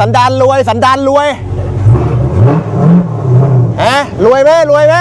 สันดานรวย สันดานรวยฮะรวยไหมรวยไหม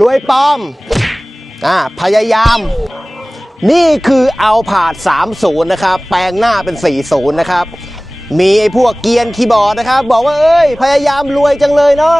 รวยปลอมอ่าพยายาม นี่คือเอาผาด 30 นะครับ แปลงหน้าเป็น 40 นะครับ มีไอ้พวกเกียนคีย์บอร์ดนะครับ บอกว่า เอ้ย พยายามรวยจังเลยเนาะ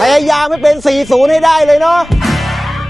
พยายามให้เป็น 40 ให้ได้เลยเนาะ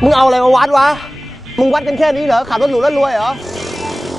มึงเอาอะไรมาวัดวะ มึงวัดกันแค่นี้เหรอขับรถหรูแล้วรวยเหรอ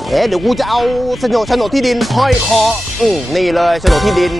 เอ๊ะเดี๋ยวกูจะเอาโฉนดโฉนดที่ดินห้อยคออืมนี่เลยโฉนดที่ดิน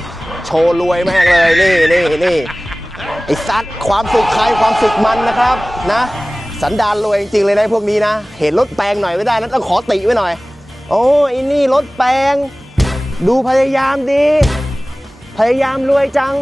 โชว์รวยแม่งเลยนี่นี่นี่ไอ้ซัดความสุขใครความสุขมันนะครับนะ สันดานรวยจริงๆเลยนะพวกนี้นะ เห็นรถแปลงหน่อยไม่ได้นะต้องขอติไว้หน่อย โอ้ไอ้นี่รถแปลง ดูพยายามดี พยายามรวยจัง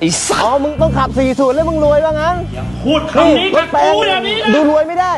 ไอ้สัสอ๋อมึงต้องขับ4สูตรแล้วมึงรวยว่างั้นพูดคำนี้รกับถแปลงกูอย่างนี้นะดูรวยไม่ได้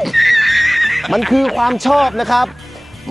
มันคือความชอบนะครับ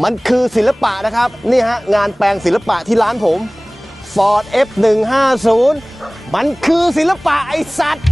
มันคือศิลปะนะครับ นี่ฮะ งานแปลงศิลปะที่ร้านผม Ford F150 มันคือศิลปะไอสัตว์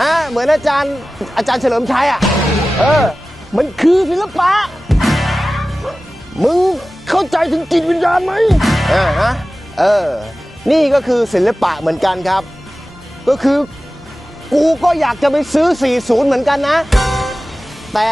อ่าเหมือนอาจารย์อาจารย์เฉลิมชัยอะ เออ มันคือศิลปะ มึงเข้าใจถึงจิตวิญญาณไหมอ่าฮะ เออ นี่ก็คือศิลปะเหมือนกันครับ ก็คือ กูก็อยากจะไปซื้อ 40 เหมือนกันนะ แต่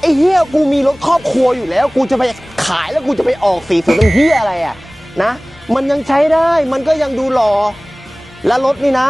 ไอ้เฮี้ยกูมีรถครอบครัวอยู่แล้ว กูจะไป ขายแล้วกูจะไปออก40มันเฮียอะไรอะนะ มันยังใช้ได้มันก็ยังดูหล่อแล้วรถนี่นะ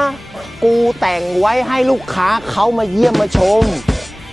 กูแต่งไว้ให้ลูกค้าเขามาเยี่ยมมาชม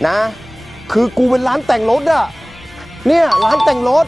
นะ คือกูเป็นร้านแต่งรถอะเนี่ยร้านแต่งรถ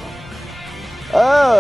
เออ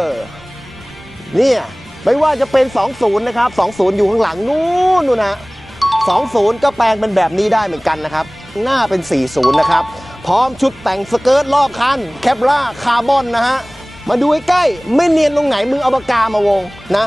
เนี่ยไม่ว่าจะเป็น 20 นะครับ 20 อยู่ข้างหลังนู้นนู่นนะ20 ก็แปลงเป็นแบบนี้ได้เหมือนกันนะครับ หน้าเป็น 40 นะครับ พร้อมชุดแต่งสเกิร์ตรอบคันแคปราคาร์บอนนะฮะ มาดูใกล้ๆไม่เนียนตรงไหนมึงเอาปากกามาวงนะ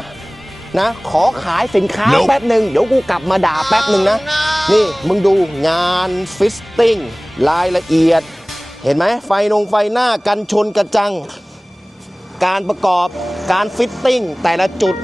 นะขอขายสินค้าแป๊บหนึ่งเดี๋ยวกูกลับมาด่าแป๊บหนึ่งนะนี่มึงดูงานฟิสติ้งรายละเอียด เห็นไหมไฟนงไฟหน้ากันชนกระจัง การประกอบการฟิตติ้งแต่ละจุด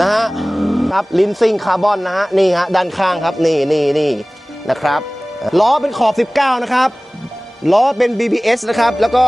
นะฮะครับลินซิ่งคาร์บอนนะฮะนี่ฮะด้านข้างครับนี่นี่นี่นะครับล้อเป็นขอบ 19 นะครับ ล้อเป็น BBS นะครับ แล้วก็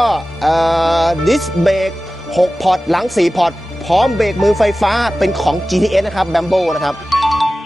ดิสเบรก6พอร์ตหลัง 4 พอร์ต พร้อมเบรกมือไฟฟ้าเป็นของ GTS นะครับแบมโบนะครับ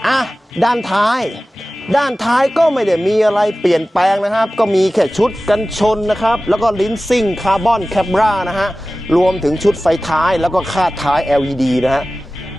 อะ ด้านท้าย ด้านท้ายก็ไม่ได้มีอะไรเปลี่ยนแปลงนะครับ ก็มีแค่ชุดกันชนนะครับ แล้วก็ลิ้นซิ่งคาร์บอนแคบรานะฮะ รวมถึงชุดไฟท้ายแล้วก็คาดท้าย LED นะฮะ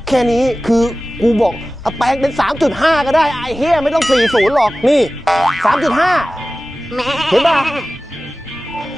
แค่นี้คือกูบอกเอาแปลงเป็น 3.5 ก็ได้ไอ้เฮียไม่ต้อง 40 หรอกนี่ 3.5 เห็นป่ะ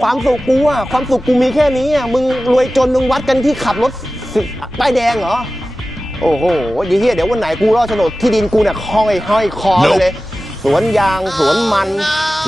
ความสุขกูอะความสุขกูมีแค่นี้อะมึงรวยจนมึงวัดกันที่ขับรถสิป้ายแดงเหรอ โอ้โหยี่เฮียเดี๋ยววันไหนกูรอดโฉนดที่ดินกูเนี่ยห้อยห้อยคอไปเลย สวนยางสวนมัน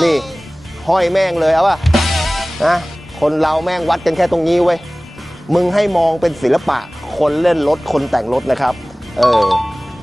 นี่ ห้อยแม่งเลยเอาป่ะนะคนเราแม่งวัดกันแค่ตรงนี้เว้ย มึงให้มองเป็นศิลปะ คนเล่นรถคนแต่งรถนะครับ เออ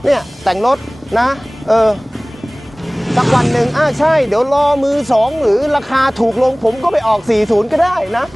เนี่ยแต่งรถนะ เออ สักวันหนึ่งอ่าใช่ เดี๋ยวรอมือสองหรือราคาถูกลงผมก็ไปออก 40 ก็ได้นะ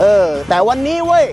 เออ แต่วันนี้เว้ย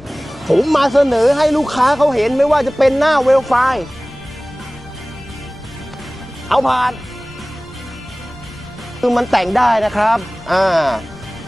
ผมมาเสนอให้ลูกค้าเขาเห็นไม่ว่าจะเป็นหน้าเวลไฟ เอาผ่าน คือมันแต่งได้นะครับ อ่า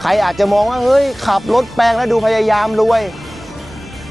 ใครอาจจะมองว่า เฮ้ย ขับรถแปลงแล้วดูพยายามรวย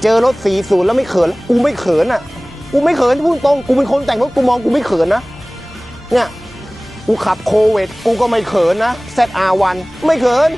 เจอรถ 40 แล้วไม่เขิน กูไม่เขินอะ กูไม่เขินพูดตรง กูเป็นคนแต่งรถกูมองกูไม่เขินนะ เนี่ย กูขับโคเวตกูก็ไม่เขินนะ ZR1 ไม่เขิน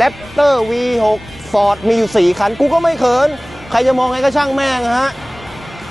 Raptor V6 Ford มีอยู่ 4 คัน กูก็ไม่เขิน ใครจะมองไงก็ช่างแม่งฮะ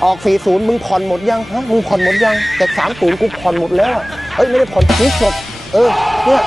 ออก 40 มึงผ่อนหมดยังฮะมึงผ่อนหมดยัง แต่30กูผ่อนหมดแล้วเอ้ย ไม่ได้ผ่อนซื้อสดเออเนี่ย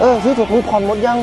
เออซื้อสดมึงผ่อนหมดยัง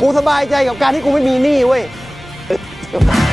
กูสบายใจกับการที่กูไม่มีหนี้เว้ย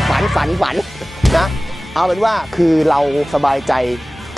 ฝันฝันฝันนะ เอาเป็นว่าคือเราสบายใจ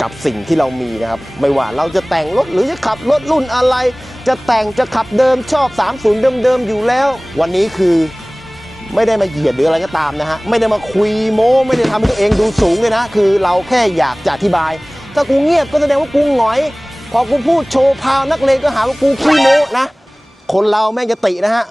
กับสิ่งที่เรามีนะครับ ไม่ว่าเราจะแต่งรถหรือจะขับรถรุ่นอะไร จะแต่งจะขับเดิมชอบ 30 เดิมๆอยู่แล้ว วันนี้คือไม่ได้มาเหยียดหรืออะไรก็ตามนะฮะ ไม่ได้มาคุยโม้ไม่ได้ทำให้ตัวเองดูสูงเลยนะ คือเราแค่อยากจะอธิบาย ถ้ากูเงียบก็แสดงว่ากูหงอย พอกูพูดโชว์พาวนักเลงก็หาว่ากูขี้โม้นะ คนเราแม่งจะตินะฮะ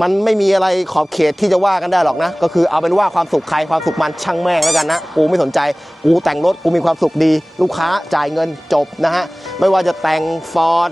มันไม่มีอะไรขอบเขตที่จะว่ากันได้หรอกนะ ก็คือเอาเป็นว่าความสุขใครความสุขมันช่างแม่งแล้วกันนะ กูไม่สนใจ กูแต่งรถกูมีความสุขดี ลูกค้าจ่ายเงินจบนะฮะ ไม่ว่าจะแต่ง Ford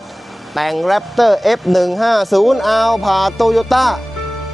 แต่ง Raptor F150 เอาพาโตโยต้า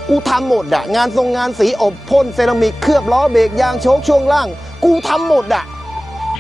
กูทำหมดอะงานทรงงานสีอบพ่นเซรามิกเคลือบล้อเบรกยางโชคช่วงล่าง กูทำหมดอะ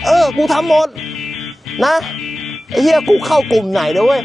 เออ กูทำหมดนะไอ้เหี้ยกูเข้ากลุ่มไหนนะเว้ย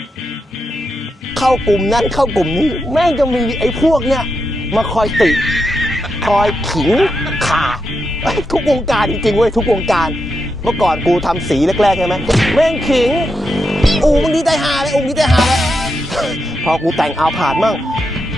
เข้ากลุ่มนั้นเข้ากลุ่มนี้ แม่งจะมีไอ้พวกเนี้ยมาคอยติ คอยขิงขาเอ้ยทุกวงการจริงๆเว้ยทุกวงการ เมื่อก่อนกูทำสีแรกๆใช่ไหมแม่งขิงอูมึงดีใจหาเลยอูมึงดีใจหาเลย พอกูแต่งเอาผ่านมั่ง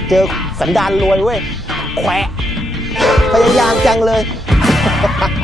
เจอสันดานรวยเว้ยแขวะพยายามจังเลย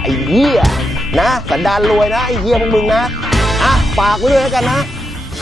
ไอ้เหี้ยนะ สันดานรวยนะไอ้เหี้ยพวกมึงนะอะฝากไว้ด้วยแล้วกันนะ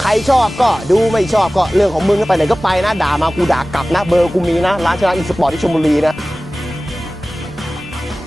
ใครชอบก็ดูไม่ชอบก็เรื่องของมึงไปไหนก็ไปนะ ด่ามากูด่ากลับนะ เบอร์กูมีนะ ร้านชนะอีสปอร์ตที่ชลบุรีนะ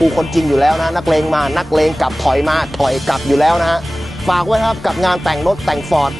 กูคนจริงอยู่แล้วนะ นักเลงมานักเลงกลับถอยมาถอยกลับอยู่แล้วนะฮะฝากไว้ครับกับงานแต่งรถแต่งฟอร์ด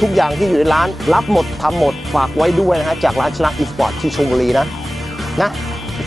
ทุกอย่างที่อยู่ในร้านรับหมดทำหมดฝากไว้ด้วยนะฮะจากร้านชนะอีสปอร์ตที่ชลบุรีนะนะ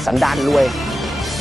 สันดานรวย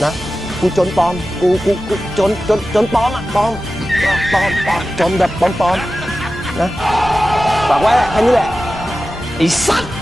นะกูจนปลอมกูกูกูจนจนจนปลอมอะปลอมปลอมปลอมจนแบบปลอมปลอมนะ ฝากไว้แค่นี้แหละไอ้สัตว์